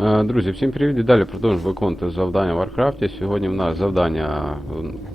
Е, Друзі, всім привіт далі продовжуємо виконувати завдання в Варкрафті. Сьогодні в нас завдання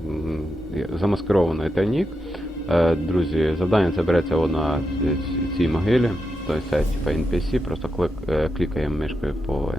м, замаскирований тайнік. Е, Друзі, завдання це береться на цій могилі. Тобто це типа NPC, просто клик, е, клікаємо мишкою по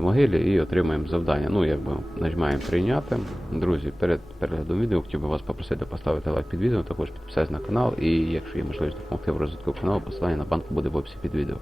могилі і отримаємо завдання. Ну, якби нажимаємо прийняти. Друзі, перед переглядом відео хотів би вас попросити поставити лайк під відео, також підписатися на канал і якщо є можливість допомогти в розвитку каналу, посилання на банку буде в описі під відео.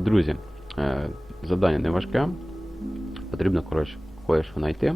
Друзі, завдання не важке. Потрібно, коротше, кое-що знайти.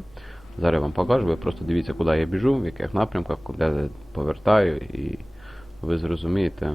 Зараз я вам покажу, ви просто дивіться, куди я біжу, в яких напрямках, куди я повертаю, і ви зрозумієте,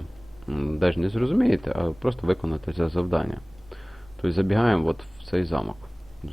навіть не зрозумієте, а просто виконати це завдання. Тобто забігаємо от в цей замок.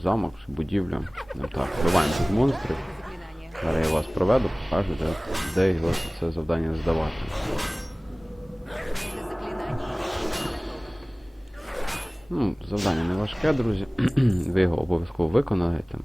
Замок, будівля. Так, вбиваємо тут монстрів. Зараз я вас проведу, покажу, де, де це завдання здавати. Ну, завдання не важке, друзі. Ви його обов'язково виконаєте.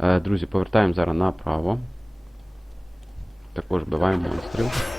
Е, друзі, повертаємо зараз направо. Також вбиваємо монстрів.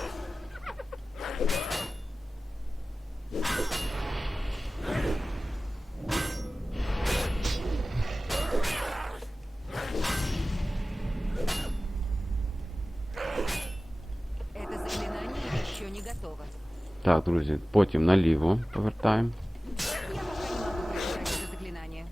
Так, друзі, потім наліво повертаємо. Я пока не могу прочитать это заклинание.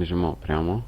Біжимо прямо.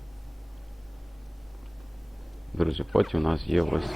Друзі, потім у нас є ось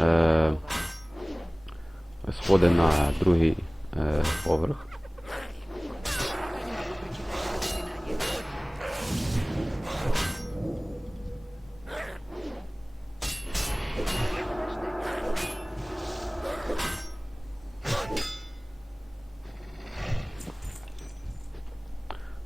е, сходи на другий е, поверх.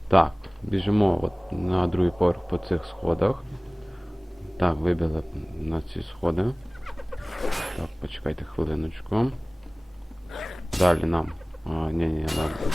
Так, біжимо от на другий поверх по цих сходах. Так, вибігли на ці сходи. Так, почекайте хвилиночку. Далі нам. А, ні, ні,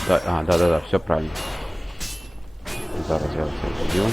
да, а, да, да, да, все правильно. Зараз я це вб'ю.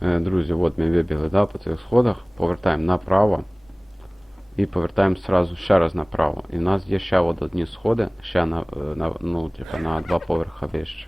Друзі, от ми вибігли да, по цих сходах, повертаємо направо і повертаємо сразу ще раз направо. І в нас є ще одні сходи, ще на, е, на, ну, типу, на два поверха вище.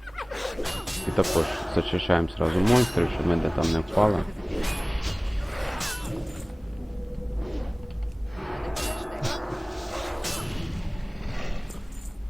І також зачищаємо сразу монстрів, щоб ми де там не впали.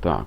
Так,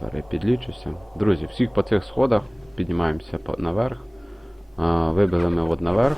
зараз я підлічуся. Друзі, всіх по цих сходах піднімаємося наверх. Вибили ми от наверх.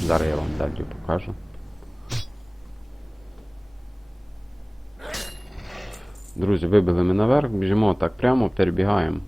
Зараз я вам далі покажу. Друзі, вибили ми наверх, біжимо так прямо, перебігаємо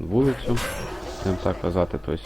вулицю, будемо так казати, тобто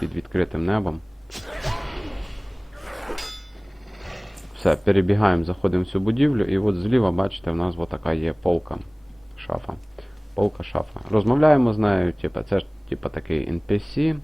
під відкритим небом. Все, перебігаємо, заходимо в цю будівлю, і от зліва, бачите, в нас от така є полка, шафа. Полка шафа. Розмовляємо з нею, типу, це ж типу, такий NPC.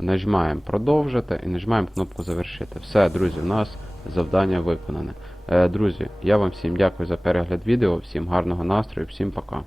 Нажимаємо продовжити і нажимаємо кнопку завершити. Все, друзі, у нас завдання виконане. Е, друзі, я вам всім дякую за перегляд відео, всім гарного настрою, всім пока.